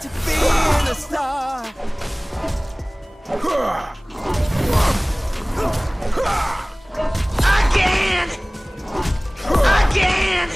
to being a star. Again! Again!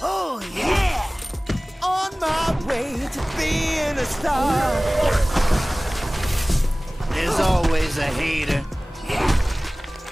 Oh yeah! On my way to being a star. There's always a hater.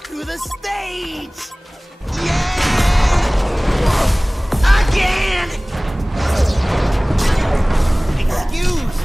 To the stage!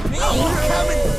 Me coming!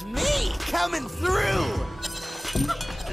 It's me coming through!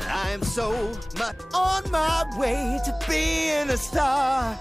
I'm so much on my way to being a star.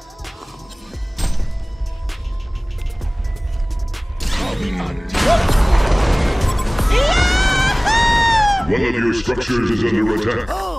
One of your structures is under attack. Oh.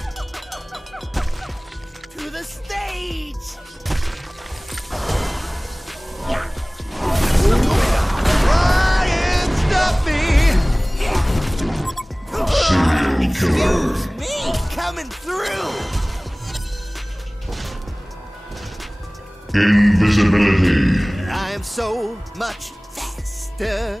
Invisibility. I'm so much faster.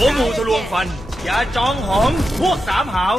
หัวหมูทะลวงฟันยาจองหองพวกสามหาว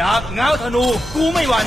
ดาบเงาธนูกูไม่หวั่น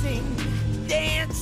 Sing dance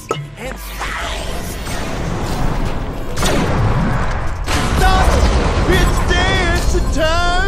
Stop It's dance time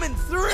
coming through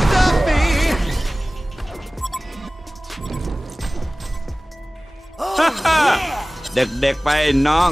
Stop me เด็กๆไปน้อง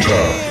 way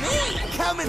Me coming!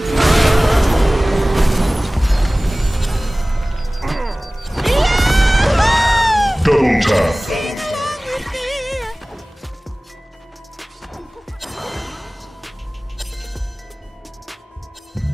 Double tap.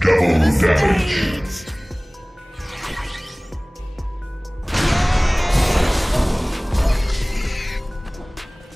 Double damage.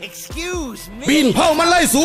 Excuse me. 冰炮慢来数。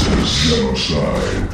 Texas genocide.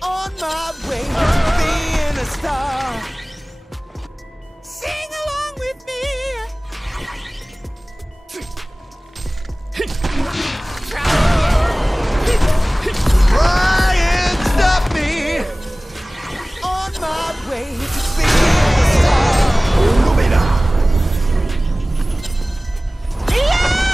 On my way to being a star.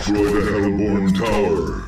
Have destroyed the Hellbourne Tower.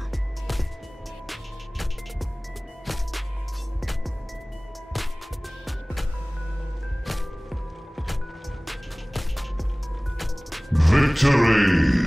Victory!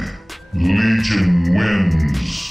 Legion wins.